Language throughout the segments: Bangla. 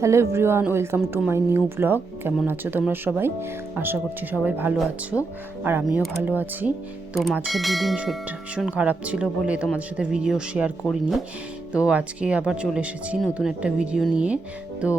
Hello everyone, welcome to my new blog. কেমন আছো তোমরা সবাই? আশা করছি সবাই ভালো আছো, আর আমিও ভালো আছি। তো মাঝে দুদিন শরীরটা ভীষণ খারাপ ছিল বলে তোমাদের সাথে ভিডিও শেয়ার করিনি। তো আজকে আবার চলে এসেছি নতুন একটা ভিডিও নিয়ে। তো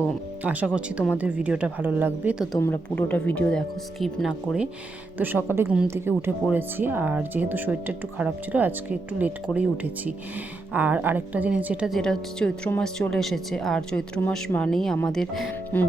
আশা করছি তোমাদের ভিডিওটা ভালো লাগবে। তো তোমরা পুরোটা ভিডিও দেখো, স্কিপ না করে। তো সকালে ঘুম থেকে উঠে পড়েছি আর যেহেতু শরীরটা একটু খারাপ ছিল, আজকে একটু লেট করেই উঠেছি। আর আরেকটা জিনিস যেটা যেটা হচ্ছে চৈত্র মাস চলে এসেছে। আর চৈত্র মাস মানেই আমাদের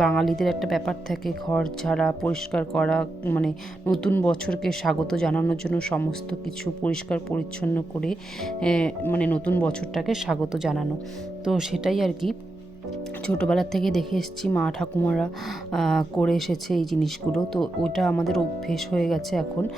বাঙালিদের একটা ব্যাপার থাকে, ঘর ঝাড়া, পরিষ্কার করা মানে নতুন বছরকে স্বাগত জানানোর জন্য সমস্ত কিছু পরিষ্কার, পরিচ্ছন্ন করে মানে নতুন বছরটাকে স্বাগত জানানো। তো সেটাই আর কি। ছোটোবেলার থেকে দেখে এসেছি মা ঠাকুমারা করে এসেছে এই জিনিসগুলো। তো ওটা আমাদের অভ্যেস হয়ে গেছে এখন।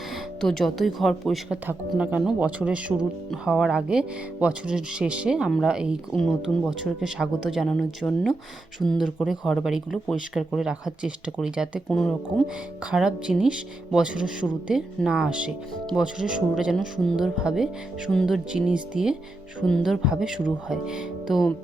তো যতই ঘর পরিষ্কার থাকুক না কেন, বছরের শুরু হওয়ার আগে, বছরের শেষে আমরা এই নতুন বছরকে স্বাগত জানানোর জন্য সুন্দর করে ঘর বাড়িগুলো পরিষ্কার করে রাখার চেষ্টা করি যাতে কোনো রকম খারাপ জিনিস বছরের শুরুতে না আসে। বছরের শুরুটা যেন সুন্দরভাবে, সুন্দর জিনিস দিয়ে সুন্দরভাবে শুরু হয়। তো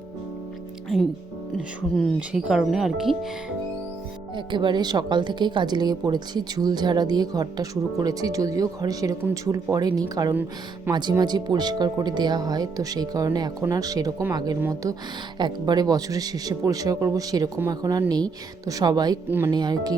সেই কারণে আর কি। একেবারে সকাল থেকেই কাজে লেগে পড়েছি, ঝুল ঝাড়া দিয়ে ঘরটা শুরু করেছি। যদিও ঘরে সেরকম ঝুল পড়েনি, কারণ মাঝে মাঝে পরিষ্কার করে দেয়া হয়, তো সেই কারণে এখন আর সেরকম আগের মতো একবারে বছরের শেষে পরিষ্কার করব সেরকম এখন আর নেই। তো সবাই মানে আর কি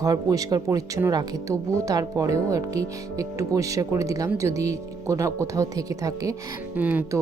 ঘর পরিষ্কার পরিচ্ছন্ন রাখে। তবুও তারপরেও আর কি একটু পরিষ্কার করে দিলাম, যদি কোথাও থেকে থাকে। তো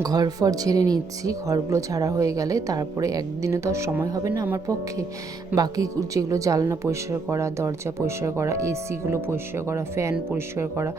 ঘর ফর ঝেড়ে নিচ্ছি, ঘরগুলো ঝাড়া হয়ে গেলে তারপরে একদিনে তো আর সময় হবে না আমার পক্ষে। বাকি যেগুলো জানলা পরিষ্কার করা, দরজা পরিষ্কার করা এসিগুলো পরিষ্কার করা ফ্যান পরিষ্কার করা,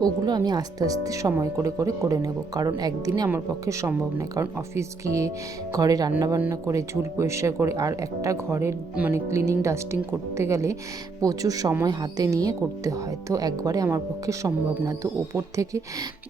ওগুলো আমি আস্তে আস্তে সময় করে করে করে নেব। কারণ একদিনে আমার পক্ষে সম্ভব নয়। কারণ অফিস গিয়ে ঘরে রান্নাবান্না করে, ঝুল পরিষ্কার করে, আর একটা ঘরের মানে ক্লিনিং ডাস্টিং করতে গেলে প্রচুর সময় হাতে নিয়ে করতে হয়। তো একবারে আমার পক্ষে সম্ভব না। তো ওপর থেকে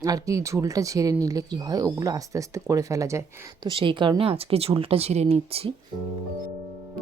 আর কি ঝুলটা ঝেড়ে নিলে কি হয়? ওগুলো আস্তে আস্তে করে ফেলা যায়। তো সেই কারণে আজকে ঝুলটা ঝেড়ে নিচ্ছি।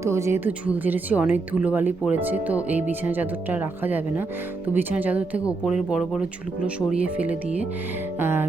তো যেহেতু ঝুল ঝেড়েছি, অনেক ধুলোবালি পড়েছে, তো এই বিছানা চাদরটা রাখা যাবে না। তো বিছানা চাদর থেকে ওপরের বড় বড় ঝুলগুলো সরিয়ে ফেলে দিয়ে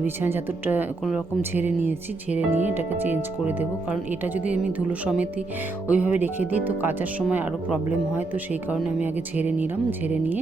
বিছানা চাদরটা কোনো রকম ঝেড়ে নিয়েছি। ঝেড়ে নিয়ে এটাকে চেঞ্জ করে দেবো। কারণ এটা যদি আমি ধুলো সমেতই ওইভাবে রেখে দিই, তো কাচার সময় আরও প্রবলেম হয়। তো সেই কারণে আমি আগে ঝেড়ে নিলাম, ঝেড়ে নিয়ে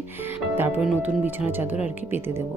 তারপরে নতুন বিছানা চাদর আর কি পেতে দেবো।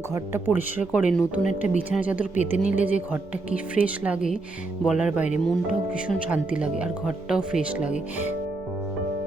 ঘরটা পরিষ্কার করে, নতুন একটা বিছানা চাদর পেতে নিলে যে ঘরটা কি ফ্রেশ লাগে বলার বাইরে, মনটাও ভীষণ শান্তি লাগে আর ঘরটাও ফ্রেশ লাগে।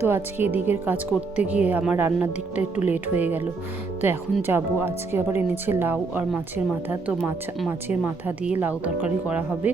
তো আজকে এদিকের কাজ করতে গিয়ে আমার রান্নার দিকটা একটু লেট হয়ে গেল। তো এখন যাব। আজকে আবার এনেছে লাউ আর মাছের মাথা। তো মাছ, মাছের মাথা দিয়ে লাউ তরকারি করা হবে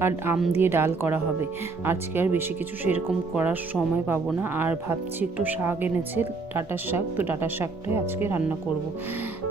আর আম দিয়ে ডাল করা হবে। আজকে আর বেশি কিছু সেরকম করার সময় পাবো না। আর ভাবছি একটু শাক এনেছে, ডাটার শাক। তো ডাটার শাকটাই আজকে রান্না করব।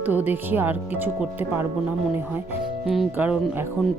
তো দেখি আর কিছু করতে পারব না মনে হয়। কারণ এখন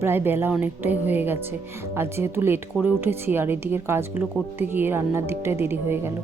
প্রায় বেলা অনেকটাই হয়ে গেছে। আর যেহেতু লেট করে উঠেছি, আর এদিকের কাজগুলো করতে গিয়ে রান্নার দিকটায় দেরি হয়ে গেল।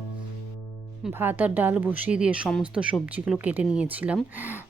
ভাত আর ডাল বসিয়ে দিয়ে সমস্ত সবজিগুলো কেটে নিয়েছিলাম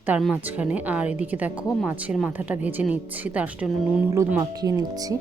তার মাঝখানে। আর এদিকে দেখো, মাছের মাথাটা ভেজে নিচ্ছি, তার জন্য নুন হলুদ মাখিয়ে নিচ্ছি।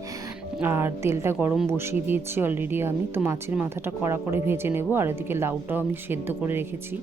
আর তেলটা গরম বসিয়ে দিয়েছি অলরেডি আমি। তো মাছের মাথাটা কড়া করে ভেজে নেব, আর এদিকে লাউটাও আমি সেদ্ধ করে রেখেছি।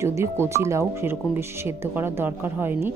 যদিও কচি লাউ, সেরকম বেশি সেদ্ধ করার দরকার হয়নি।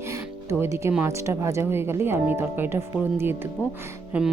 তো ওইদিকে মাছটা ভাজা হয়ে গেলেই আমি তরকারিটা ফোড়ন দিয়ে দেবো।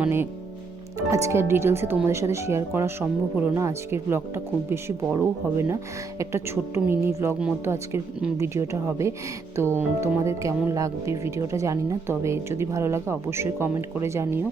মানে আজকে আর ডিটেলসে তোমাদের সাথে শেয়ার করা সম্ভব হলো না। আজকের ব্লগটা খুব বেশি বড়ও হবে না। একটা ছোট্ট মিনি ব্লগ মতো আজকের ভিডিওটা হবে। তো তোমাদের কেমন লাগবে ভিডিওটা জানি না। তবে যদি ভালো লাগে অবশ্যই কমেন্ট করে জানিও।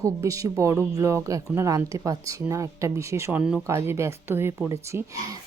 খুব বেশি বড় ব্লগ এখন আর আনতে পারছি না। একটা বিশেষ অন্য কাজে ব্যস্ত হয়ে পড়েছি।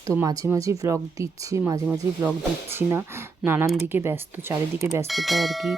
তো মাঝে মাঝে ব্লগ দিচ্ছি, মাঝে মাঝে ব্লগ দিচ্ছি না। নানান দিকে ব্যস্ত, চারিদিকে ব্যস্ততা আর কি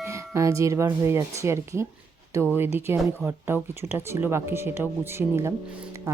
জেরবার হয়ে যাচ্ছে আর কি। তো এদিকে আমি ঘরটাও কিছুটা ছিল, বাকি সেটাও গুছিয়ে নিলাম।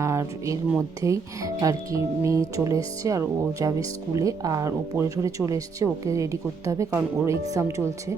আর এর মধ্যেই আর কি মেয়ে চলে এসছে আর ও যাবে স্কুলে। আর ও পড়ে ঠরে চলে এসছে, ওকে রেডি করতে হবে কারণ ওর এক্সাম চলছে।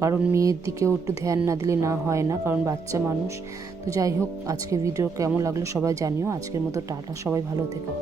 কারণ মেয়ের দিকেও একটু ধ্যান না দিলে না হয় না, কারণ বাচ্চা মানুষ। তো যাই হোক আজকে ভিডিও কেমন লাগল সবাই জানিও। আজকের মতো টাটা, সবাই ভালো থেকো।